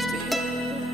Still.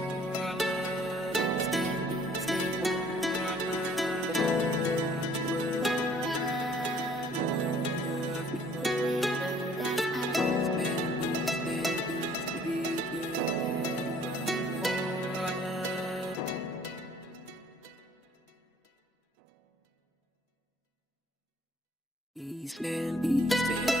East End, East End.